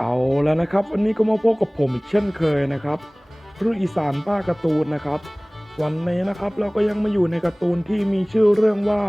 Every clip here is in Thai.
เอาแล้วนะครับวันนี้ก็มาพบกับผมอีกเช่นเคยนะครับเรื่องอีสานป้าการ์ตูนนะครับ วันนี้นะครับเราก็ยังมาอยู่ในการ์ตูนที่มีชื่อเรื่องว่า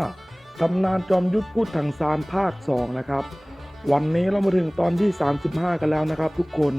ตำนานจอมยุทธพูดถังซานภาค2นะครับ วันนี้เรามาถึงตอนที่ 35 กันแล้วนะครับ ทุกคน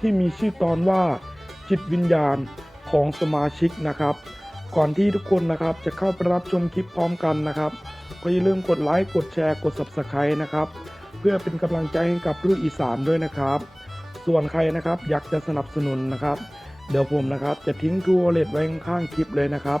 ที่มีชื่อตอนว่าจิตวิญญาณของสมาชิกนะครับ ก่อนที่ทุกคนนะครับจะเข้าไปรับชมคลิปพร้อมกันนะครับก็อย่าลืมกดไลค์กดแชร์กด Subscribe นะครับ เพื่อเป็นกำลังใจให้กับรุ่นอีสานด้วยนะครับ ส่วนใครนะครับอยากจะสนับสนุนนะครับ เดี๋ยวผมนะครับจะทิ้งทัวเลทไว้ข้างคลิปเลยนะครับ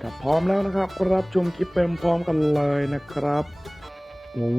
ถ้าพร้อมแล้วนะครับก็รับชมคลิปไปพร้อมกันเลยนะครับโอ้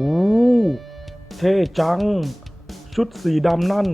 เท่จัง ชุดสีดำนั่น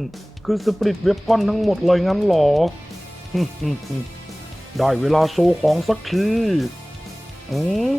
คือสปริตเว p พอนทั้งหมดเลยงั้นหรอ ได้เวลาโชว์ของสักทีอืม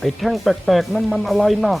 ไอ้แท่งแปลกๆ นั่นมันอะไรน่ะ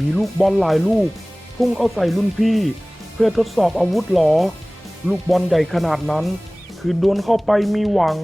มีลูกบอลหลายลูก พุ่งเข้าใส่รุ่นพี่ เพื่อทดสอบอาวุธหรอ ลูกบอลใหญ่ขนาดนั้น คือโดนเข้าไปมีหวัง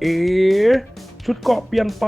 เอ๋ชุดเกาะเปลี่ยนไป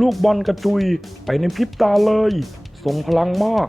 ลูกบอลกระจุยไปในพริบตาเลยทรงพลังมาก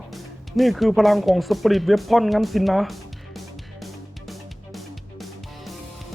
นี่คือพลังของสปริตเว p พอนงั้นสินะ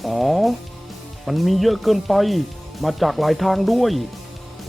อ๋อ มันมีเยอะเกินไป มาจากหลายทางด้วย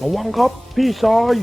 ระวังครับพี่ชาย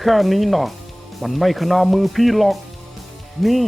แค่นี้นะมันไม่ขนามือพี่หรอก นี่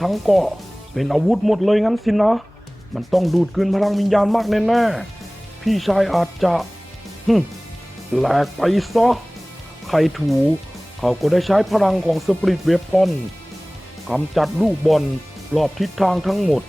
ทั้งเกาะเป็นอาวุธหมดเลยงั้นสินะ มันต้องดูดกลืนพลังวิญญาณมากแน่ๆ พี่ชายอาจจะฮึแหลกไปซะ ใครถูเขาก็ได้ใช้พลังของสปริตเวพอนกำจัดลูกบอลรอบทิศทางทั้งหมด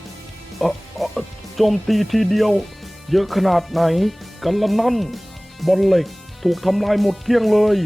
เอ่อเอ่อโจมตีทีเดียว เยอะขนาดไหนกันละนั่น บอลเหล็ก ถูกทำลายหมดเกลี้ยงเลย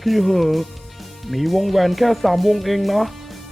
พี่เหอะมีวงแหวนแค่สามวงเองนะ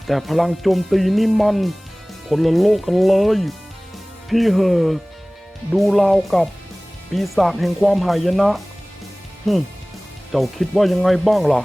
แต่พลังโจมตีนี่มันคนละโลกกันเลย พี่เหอะดูราวกับปีศาจแห่งความหายนะฮึเจ้าคิดว่ายังไงบ้างล่ะ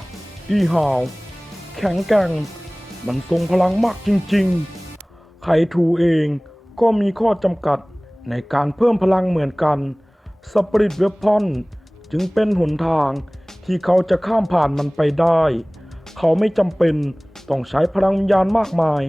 อีหาว แข็งแกร่ง มันทรงพลังมากจริงๆ ไขทูเองก็มีข้อจำกัดในการเพิ่มพลังเหมือนกัน สปริตเวพอน จึงเป็นหนทางที่เขาจะข้ามผ่านมันไปได้ เขาไม่จำเป็นต้องใช้พลังวิญญาณมากมาย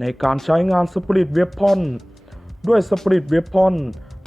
ในการใช้งานสปริตเวพอน ด้วยสปริตเวพอน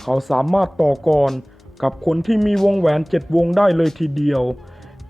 เขาสามารถต่อกรกับคนที่มีวงแหวนเจ็ดวงได้เลยทีเดียว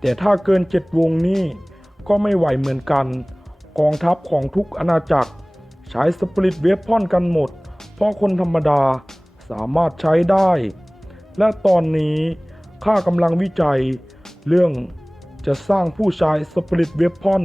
แต่ถ้าเกินเจ็ดวงนี้ก็ไม่ไหวเหมือนกัน กองทัพของทุกอาณาจักร ใช้สปริตเวพอนกันหมด เพราะคนธรรมดาสามารถใช้ได้ และตอนนี้ ข้ากำลังวิจัย เรื่องจะสร้างผู้ใช้สปริตเวพอน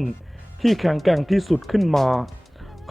ที่แข็งแกร่งที่สุดขึ้นมา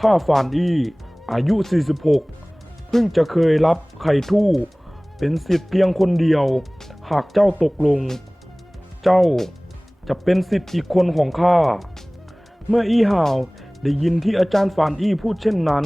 ข้าฟานอี้อายุ 46 เพิ่งจะเคยรับไข่ทู่ เป็นสิทธิ์เพียงคนเดียว หากเจ้าตกลง เจ้าจะเป็นสิทธิ์อีกคนของข้า เมื่ออีหาวได้ยินที่อาจารย์ฟานอี้พูดเช่นนั้น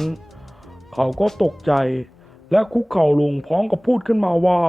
เขาก็ตกใจและคุกเข่าลงพร้อมกับพูดขึ้นมาว่า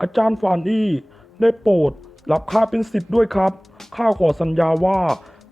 อาจารย์ฟานอี้ ได้โปรดรับข้าเป็นสิทธิ์ด้วยครับ ข้าขอสัญญาว่า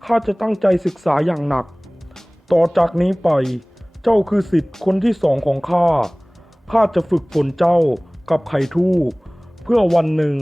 ข้าจะตั้งใจศึกษาอย่างหนัก ต่อจากนี้ไป เจ้าคือสิทธิ์คนที่สองของข้า ข้าจะฝึกฝนเจ้ากับไข่ทู่ เพื่อวันหนึ่ง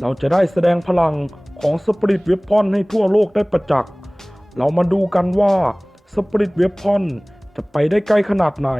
เราจะได้แสดงพลังของสปริตเวพอนให้ทั่วโลกได้ประจักษ์ เรามาดูกันว่าสปริตเวพอนจะไปได้ไกล้ขนาดไหน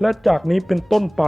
และจากนี้เป็นต้นไป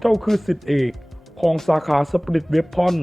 เจ้าคือสิทธิเอก ของสาขาสปริตเวพอน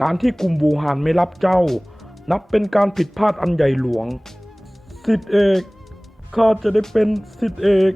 การที่กลุ่มบูหานไม่รับเจ้า นับเป็นการผิดพลาดอันใหญ่หลวง สิทธิเอกข้าจะได้เป็นสิทธิเอก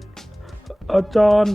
อาจารย์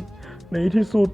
ในที่สุด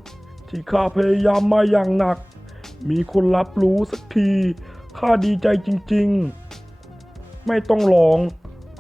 ที่ข้าพยายามมาอย่างหนัก มีคนรับรู้สักทีข้าดีใจจริงๆ ไม่ต้องร้อง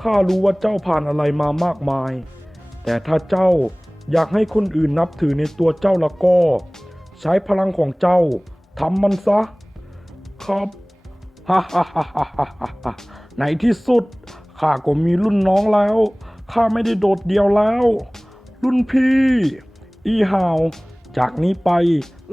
ข้ารู้ว่าเจ้าผ่านอะไรมามากมาย แต่ถ้าเจ้าอยากให้คนอื่นนับถือในตัวเจ้าละก็ ใช้พลังของเจ้าทำมันซะ ครับฮ่าฮ่าฮ่าฮ่าในที่สุดข้าก็มีรุ่นน้องแล้วข้าไม่ได้โดดเดี่ยวแล้ว รุ่นพี่ อีฮาว จากนี้ไป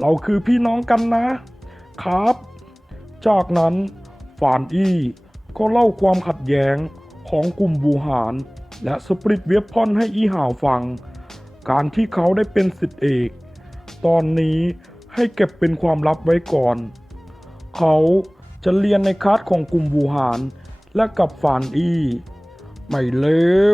เราคือพี่น้องกันนะ ครับ จากนั้นฟานอี้ก็เล่าความขัดแย้งของกลุ่มบูหารและสปริตเว p พอนให้อีหาวฟัง การที่เขาได้เป็นสิทธิเอก ตอนนี้ให้เก็บเป็นความลับไว้ก่อน เขาจะเรียนในคลาสของกลุ่มบูหารและกับฟานอี้ไม่เล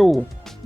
ว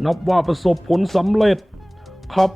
นับว่าประสบผลสำเร็จ ครับ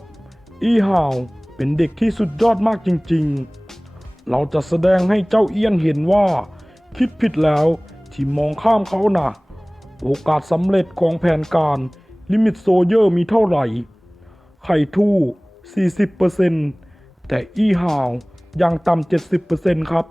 อีห่าวเป็นเด็กที่สุดยอดมากจริงๆ เราจะแสดงให้เจ้าเอี้ยนเห็นว่า คิดผิดแล้วที่มองข้ามเขานะ่ะ โอกาสสำเร็จของแผนการลิมิตโซเยอร์มีเท่าไหร่ ไข่ทู่ 40% แต่อีหาวยังต่ำ70%ครับ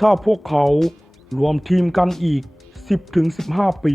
ถ้าพวกเขารวมทีมกันอีก 10-15 ปี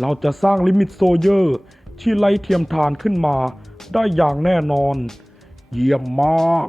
เราจะสร้างลิมิตโซเยอร์ที่ไล่เทียมทานขึ้นมาได้อย่างแน่นอน เยี่ยมมาก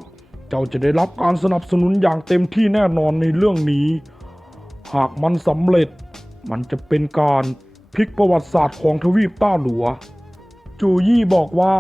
เจ้าจะได้รับการสนับสนุนอย่างเต็มที่แน่นอนในเรื่องนี้ หากมันสำเร็จ มันจะเป็นการพลิกประวัติศาสตร์ของทวีปต้าหลัว จูยี่บอกว่า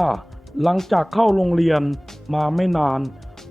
หลังจากเข้าโรงเรียน มาไม่นาน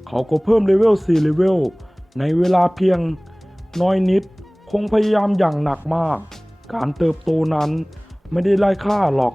เขาก็เพิ่มเลเวล4เลเวลในเวลาเพียงน้อยนิด คงพยายามอย่างหนักมาก การเติบโตนั้นไม่ได้ไล่ค่าหรอก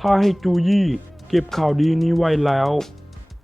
ค่าให้จูยี่เก็บข่าวดีนี้ไว้แล้ว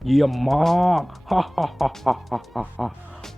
เยี่ยมมากฮ่าฮ่าฮ่าฮ่าฮ่าฮ่า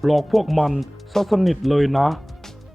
หลอกพวกมันซะสนิทเลยนะ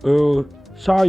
เออ ใช่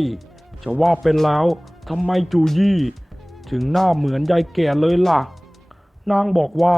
จะว่าเป็นแล้วทำไมจูยี่ ถึงหน้าเหมือนยายแก่เลยล่ะ นางบอกว่า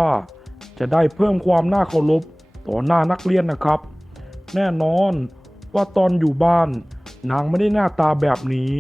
จะได้เพิ่มความน่าเคารพต่อหน้านักเรียนนะครับ แน่นอนว่าตอนอยู่บ้าน นางไม่ได้หน้าตาแบบนี้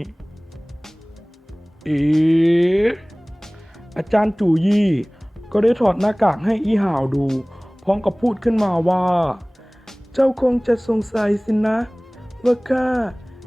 เอ๋อาจารย์จูยี่ ก็ได้ถอดหน้ากากให้อีห่าวดู พร้อมกับพูดขึ้นมาว่า เจ้าคงจะสงสัยสินะ ว่าข้า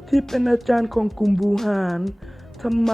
ที่เป็นอาจารย์ของกลุ่มบูหารทำไม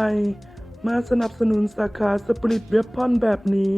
มาสนับสนุนสาขาสปริตเวพอนแบบนี้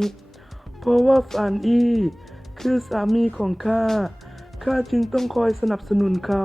เพราะว่าฟานอี้ คือสามีของข้า ข้าจึงต้องคอยสนับสนุนเขา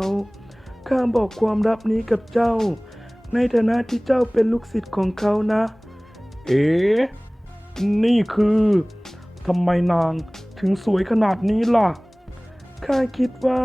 ข้าบอกความลับนี้กับเจ้า ในฐานะที่เจ้าเป็นลูกศิษย์ของเขานะ เอ๋นี่คือทำไมนางถึงสวยขนาดนี้ล่ะ ข้าคิดว่า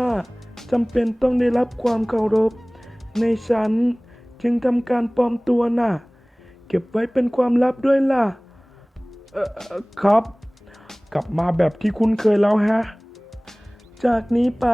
จำเป็นต้องได้รับความเคารพ ในฉันจึงทำการปลอมตัวน่ะ เก็บไว้เป็นความลับด้วยล่ะเออเอ่อครับ กลับมาแบบที่คุ้นเคยแล้วฮะ จากนี้ไป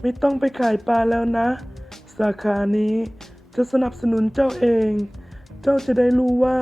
ไม่ต้องไปขายปลาแล้วนะ สาขานี้จะสนับสนุนเจ้าเอง เจ้าจะได้รู้ว่า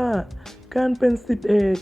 การเป็นสิทธิเอก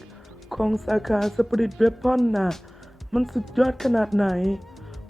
ของสาขาสปริตเวพอนน่ะ มันสุดยอดขนาดไหน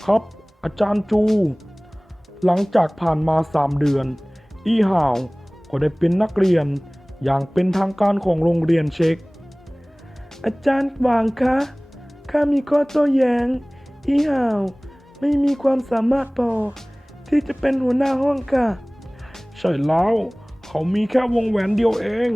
ครับอาจารย์จู หลังจากผ่านมาสามเดือน อีห่าวก็ได้เป็นนักเรียนอย่างเป็นทางการของโรงเรียนเช็ค อาจารย์หวางคะ ข้ามีข้อโต้แย้ง อีห่าว ไม่มีความสามารถพอที่จะเป็นหัวหน้าห้องค่ะ ใช่แล้ว เขามีแค่วงแหวนเดียวเอง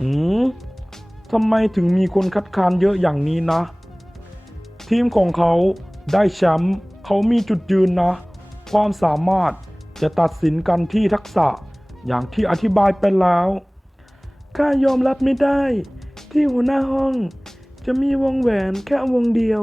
อืมทำไมถึงมีคนคัดค้านเยอะอย่างนี้นะ ทีมของเขาได้แชมป์เขามีจุดยืนนะ ความสามารถจะตัดสินกันที่ทักษะอย่างที่อธิบายไปแล้วข้ายอมรับไม่ได้ที่หัวหน้าห้อง จะมีวงแหวนแค่วงเดียว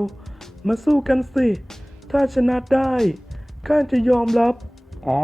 มาสู้กันสิ ถ้าชนะได้ข้าจะยอมรับ อ๋อ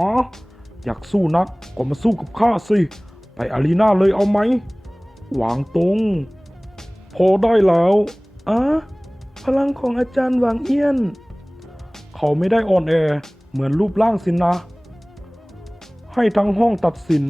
อยากสู้นักก็มาสู้กับข้าสิ ไปอารีนาเลยเอาไหม หวางตรงพอได้แล้วอะพลังของอาจารย์หวางเอี้ยน เขาไม่ได้อ่อนแอ เหมือนรูปร่างสินนะ ให้ทั้งห้องตัดสิน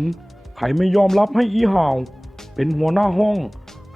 ใครไม่ยอมรับให้อีห่าว เป็นหัวหน้าห้อง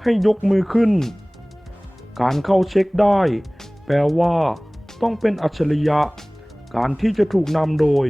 ให้ยกมือขึ้น การเข้าเช็คได้ แปลว่า ต้องเป็นอัจฉริยะ การที่จะถูกนำโดย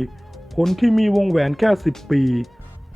คนที่มีวงแหวนแค่สิบปี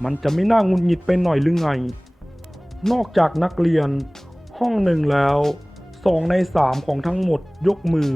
มันจะไม่น่างุดหงิดไปหน่อยหรือไง นอกจากนักเรียน ห้องหนึ่งแล้วสองในสามของทั้งหมดยกมือ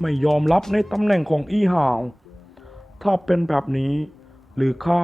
ไม่ยอมรับในตำแหน่งของอีหาว ถ้าเป็นแบบนี้ หรือข้า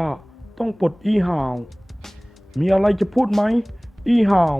ต้องปลดอีหาว มีอะไรจะพูดไหม อีหาว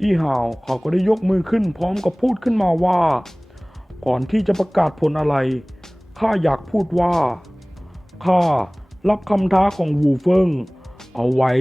อีห่าวเขาก็ได้ยกมือขึ้นพร้อมกับพูดขึ้นมาว่า ก่อนที่จะประกาศผลอะไรข้าอยากพูดว่าข้ารับคำท้าของวูเฟิงเอาไว้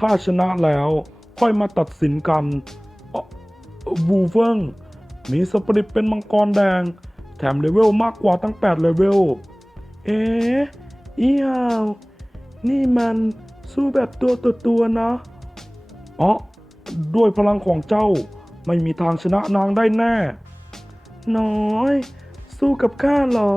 ข้าชนะแล้วค่อยมาตัดสินกันวูเฟิงมีสปริตเป็นมังกรแดง แถมเลเวลมากกว่าตั้ง 8 เลเวล เอ๊ะอีหาว นี่มันสู้แบบตัวต่อตัวนะอ๋อ ด้วยพลังของเจ้าไม่มีทางชนะนางได้แน่ น้อย สู้กับข้าเหรอ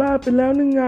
บ้าไปแล้วนึงไง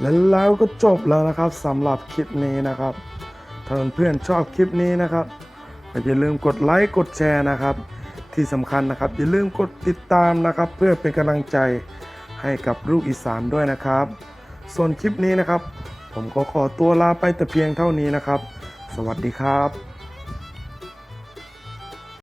และแล้วก็จบแล้วนะครับสำหรับคลิปนี้นะครับ ถ้าเพื่อนชอบคลิปนี้นะครับอย่าลืมกดไลค์กดแชร์นะครับ ที่สำคัญนะครับ อย่าลืมกดติดตามนะครับ เพื่อเป็นกำลังใจให้กับลูกอีสานด้วยนะครับ ส่วนคลิปนี้นะครับ ผมก็ขอตัวลาไปแต่เพียงเท่านี้นะครับ สวัสดีครับ